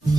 สา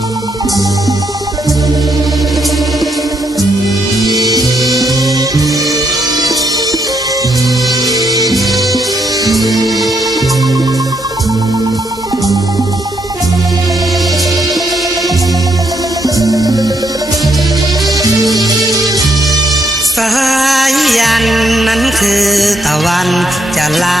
ยยันนั้นคือตะวันจะลา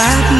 ลับ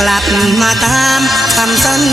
กลับมาตามคำสัญ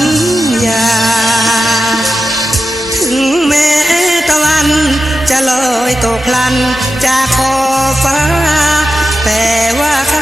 ญา ถึงแม้ตะวันจะลอยตกพลันจากขอฟ้า แต่ว่าค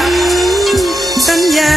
ำสัญญา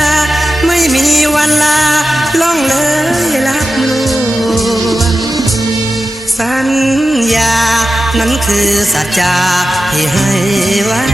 ไม่มีวันลาล่องเลยลับลวงสัญญา นั้นคือสัจจาที่ให้ไว้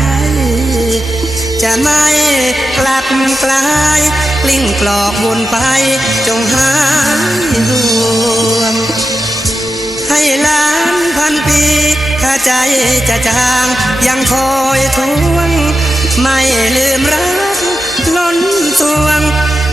จะไม่กลับกลาย กลิ้งกลอกวนไปจงหายห่วงให้ล้านพันปีถ้าใจจะจาง ยังคอยทวง ไม่ลืมรักล้นสวง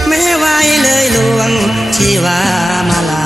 แม้ไว้เลยลวงที่ว่ามาลา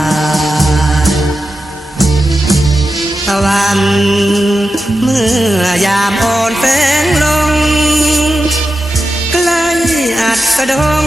วันเมื่อยามอ่อนแฝงลง ใกล้อัดกระดง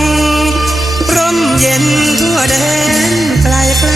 เย็นทั่วแดนไกลไกล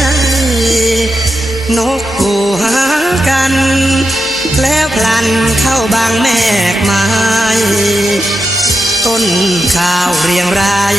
นกกูหากัน แล้วพลันเข้าบางแมกไม้ต้นข้าวเรียงราย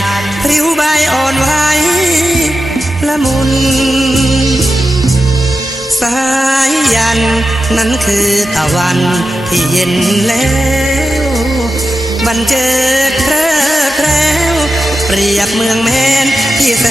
ริ้วใบอ่อนไหวละมุน สายยันนั้นคือตะวันที่เย็นแล้ว บันเจิด รียบเมืองแมนที่แส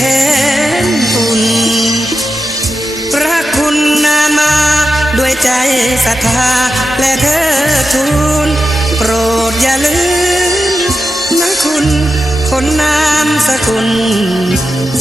นอุ่นรักคุณนานมาด้วยใจศรัทธาและเธอทูลโปรดอย่าลืมนะคุณคนนามสกุล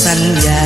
สัญญา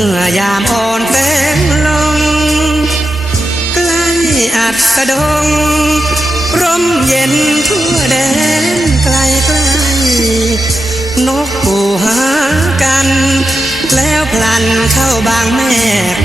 มื่อยามอ่อนแสงลงใกล้อัดสะดง ร่มเย็นทั่วแดนไกลไกลนกปูหากัน แล้วพลันเข้าบางแมก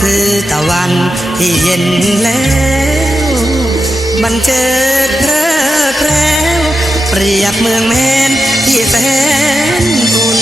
คือตะวันที่เย็นแล้วบันเจิดเพลิดเพล้วเปรียบเมืองแมนที่แสนอุ่น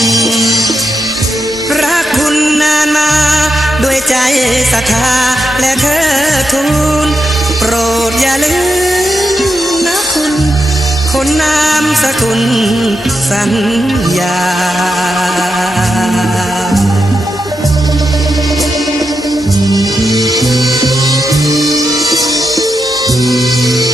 รักคุณนานมา ด้วยใจศรัทธาและเธอทูลโปรดอย่าลืมนะคุณคนนามสกุลสัญญา